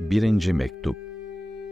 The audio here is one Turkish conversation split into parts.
Birinci mektup.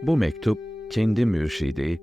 Bu mektup kendi mürşidi,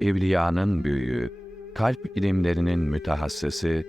evliyanın büyüğü, kalp ilimlerinin mütehassısı,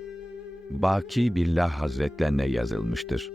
Baki Billah Hazretlerine yazılmıştır.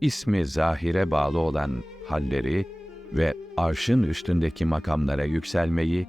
İsmi zahire bağlı olan halleri ve arşın üstündeki makamlara yükselmeyi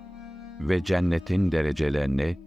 ve cennetin derecelerini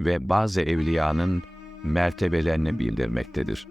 ve bazı evliyanın mertebelerini bildirmektedir.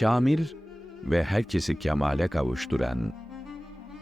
Kamil ve herkesi kemale kavuşturan,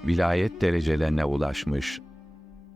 vilayet derecelerine ulaşmış,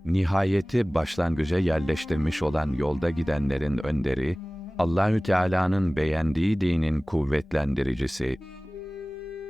nihayeti başlangıca yerleştirmiş olan yolda gidenlerin önderi, Allahü Teala'nın beğendiği dinin kuvvetlendiricisi,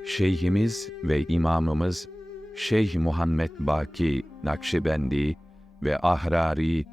Şeyhimiz ve imamımız Şeyh Muhammed Baki Nakşibendi ve Ahrari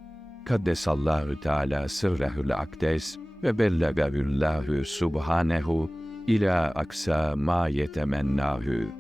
Kaddesallahu Teala sırrehül akdes ve bellagahullahu subhanehu ila aksa ma yetemennahu.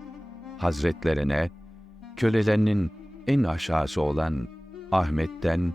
Hazretlerine kölelerinin en aşağısı olan Ahmet'ten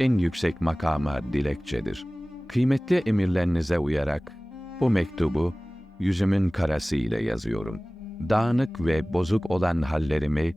en yüksek makama dilekçedir. Kıymetli emirlerinize uyarak bu mektubu yüzümün karası ile yazıyorum. Dağınık ve bozuk olan hallerimi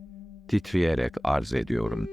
titreyerek arz ediyorum.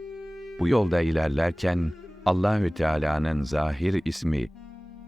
Bu yolda ilerlerken Allahü Teala'nın zahir ismi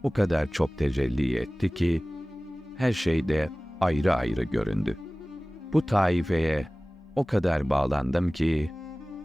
o kadar çok tecelli etti ki her şeyde ayrı ayrı göründü. Bu taifeye o kadar bağlandım ki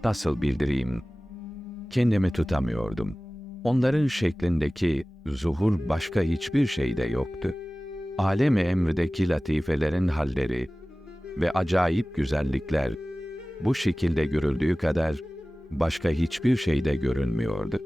nasıl bildireyim? Kendimi tutamıyordum. Onların şeklindeki zuhur başka hiçbir şeyde yoktu. Alem-i emrdeki latifelerin halleri ve acayip güzellikler bu şekilde görüldüğü kadar başka hiçbir şeyde görünmüyordu.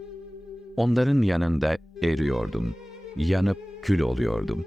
Onların yanında eriyordum, yanıp kül oluyordum.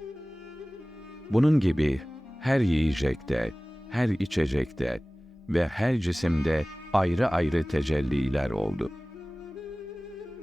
Bunun gibi her yiyecekte, her içecekte ve her cisimde ayrı ayrı tecelliler oldu.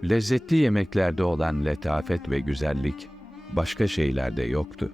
Lezzetli yemeklerde olan letafet ve güzellik başka şeylerde yoktu.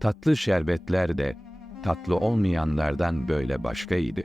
Tatlı şerbetler de tatlı olmayanlardan böyle başkaydı.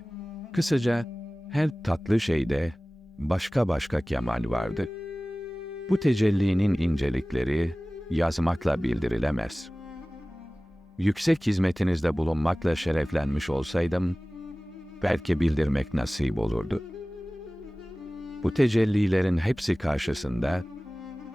Kısaca her tatlı şeyde başka başka kemal vardı. Bu tecellinin incelikleri yazmakla bildirilemez. Yüksek hizmetinizde bulunmakla şereflenmiş olsaydım, belki bildirmek nasip olurdu. Bu tecellilerin hepsi karşısında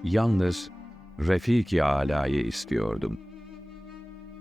yalnız Refik-i Ala'yı istiyordum.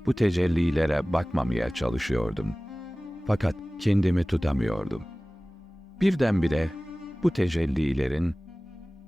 Bu tecellilere bakmamaya çalışıyordum. Fakat kendimi tutamıyordum. Birdenbire bu tecellilerin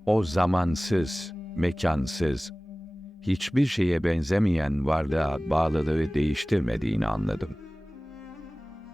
o zamansız, mekansız, hiçbir şeye benzemeyen varlığa bağlılığı değiştirmediğini anladım.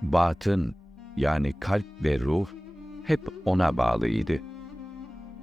Batın yani kalp ve ruh hep ona bağlıydı.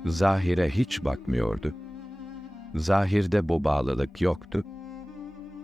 Zahire hiç bakmıyordu. Zahirde bu bağlılık yoktu.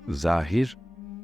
Zahir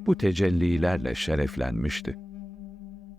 bu tecellilerle şereflenmişti.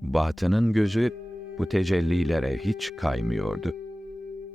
Batının gözü bu tecellilere hiç kaymıyordu.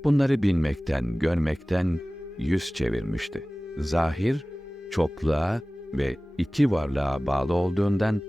Bunları bilmekten, görmekten yüz çevirmişti. Zahir, çokluğa ve iki varlığa bağlı olduğundan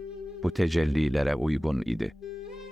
bu tecellilere uygun idi.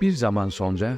Bir zaman sonra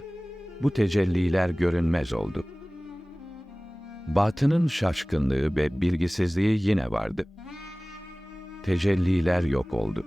bu tecelliler görünmez oldu. Batının şaşkınlığı ve bilgisizliği yine vardı. Tecelliler yok oldu.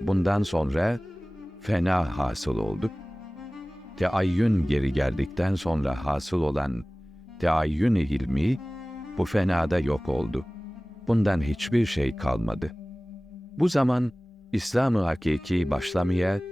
Bundan sonra fena hasıl oldu. Teayyün geri geldikten sonra hasıl olan teayyün-i hilmi bu fenada yok oldu. Bundan hiçbir şey kalmadı. Bu zaman İslam-ı hakiki başlamaya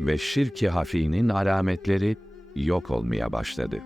ve şirk-i hafinin alametleri yok olmaya başladı.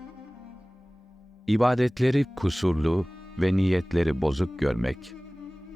İbadetleri kusurlu ve niyetleri bozuk görmek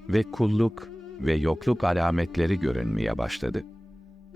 ve kulluk ve yokluk alametleri görünmeye başladı.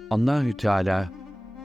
Allahü Teala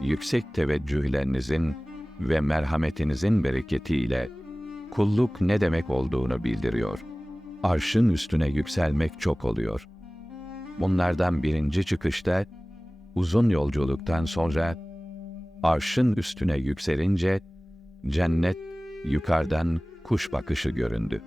yüksek teveccühlerinizin ve merhametinizin bereketiyle kulluk ne demek olduğunu bildiriyor. Arşın üstüne yükselmek çok oluyor. Bunlardan birinci çıkışta uzun yolculuktan sonra arşın üstüne yükselince cennet yukarıdan kuş bakışı göründü.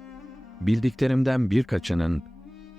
Bildiklerimden birkaçının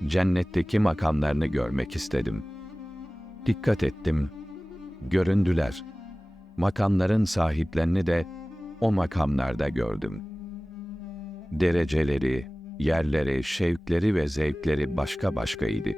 cennetteki makamlarını görmek istedim. Dikkat ettim. Göründüler. Makamların sahiplerini de o makamlarda gördüm. Dereceleri, yerleri, şevkleri ve zevkleri başka başkaydı.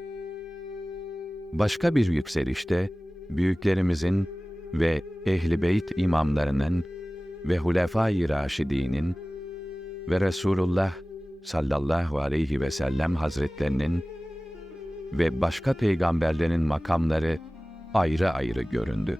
Başka bir yükselişte büyüklerimizin ve Ehl-i Beyt imamlarının ve Hulefai Raşidinin ve Resulullah sallallahu aleyhi ve sellem hazretlerinin ve başka peygamberlerin makamları ayrı ayrı göründü.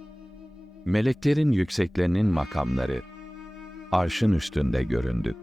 Meleklerin yükseklerinin makamları arşın üstünde göründü.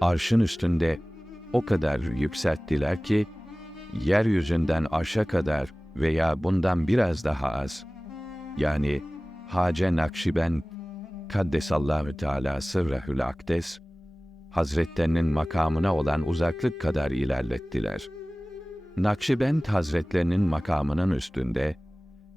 Arşın üstünde o kadar yükselttiler ki yeryüzünden arşa kadar veya bundan biraz daha az yani Hace Nakşibend Kaddesallahu Teala Sırrahül Akdes Hazretlerinin makamına olan uzaklık kadar ilerlettiler. Nakşibend Hazretlerinin makamının üstünde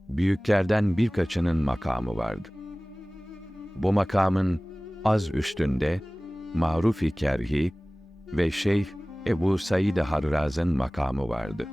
büyüklerden birkaçının makamı vardı. Bu makamın az üstünde Maruf-i Kerhi ve Şeyh Ebu Said Harraz'ın makamı vardı.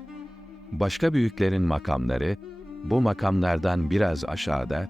Başka büyüklerin makamları bu makamlardan biraz aşağıda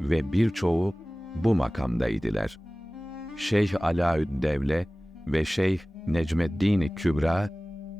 ve birçoğu bu makamdaydılar. Şeyh Alaüddevle ve Şeyh Necmeddin Kübra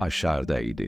aşağıdaydı.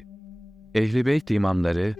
Ehl-i Beyt imamları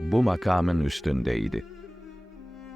bu makamın üstündeydi.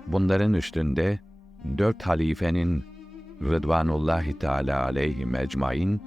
Bunların üstünde dört halifenin Rıdvanullahi Teala aleyhi mecmain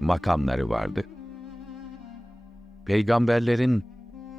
makamları vardı. Peygamberlerin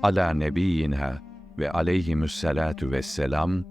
ala nebiyyinha ve aleyhimüsselatu vesselam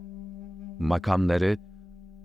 makamları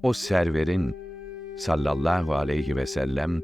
o serverin sallallahu aleyhi ve sellem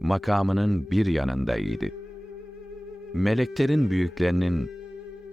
makamının bir yanındaydı. Meleklerin büyüklerinin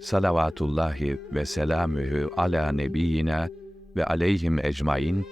salavatullahi ve selamühü ala nebiyyina ve aleyhim ecmain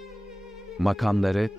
makamları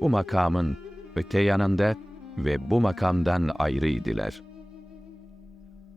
bu makamın öte yanında ve bu makamdan ayrıydılar.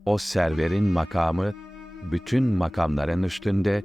O serverin makamı bütün makamların üstünde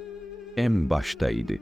en baştaydı.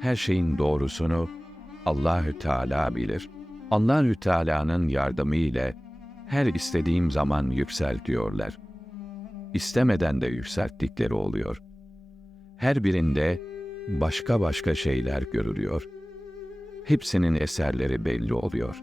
Her şeyin doğrusunu Allahü Teala bilir. Allahü Teala'nın yardımı ile her istediğim zaman yükseltiyorlar. İstemeden de yükselttikleri oluyor. Her birinde başka başka şeyler görülüyor. Hepsinin eserleri belli oluyor.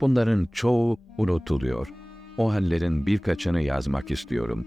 Bunların çoğu unutuluyor. O hallerin birkaçını yazmak istiyorum.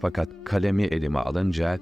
Fakat kalemi elime alınca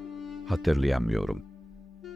hatırlayamıyorum.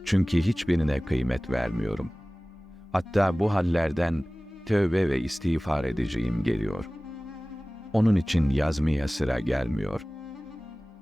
Çünkü hiçbirine kıymet vermiyorum. Hatta bu hallerden tövbe ve istiğfar edeceğim geliyor. Onun için yazmaya sıra gelmiyor.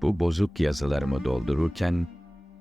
Bu bozuk yazılarımı doldururken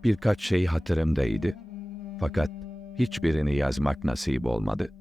birkaç şey hatırımdaydı. Fakat hiçbirini yazmak nasip olmadı.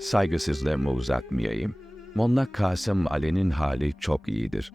Saygısızlığımı uzatmayayım. Molla Kasım Ali'nin hali çok iyidir.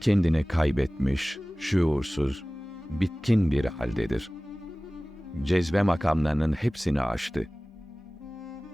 Kendini kaybetmiş, şuursuz, bitkin bir haldedir. Cezbe makamlarının hepsini aştı.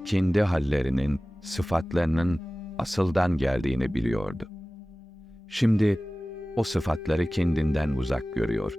Kendi hallerinin, sıfatlarının asıldan geldiğini biliyordu. Şimdi o sıfatları kendinden uzak görüyor.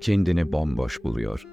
Kendini bomboş buluyor.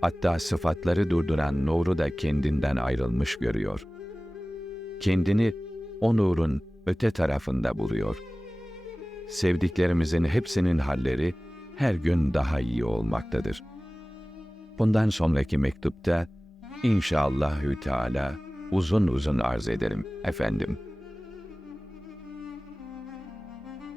Hatta sıfatları durduran nuru da kendinden ayrılmış görüyor. Kendini o nurun öte tarafında buluyor. Sevdiklerimizin hepsinin halleri her gün daha iyi olmaktadır. Bundan sonraki mektupta inşallahü teala uzun uzun arz ederim efendim.''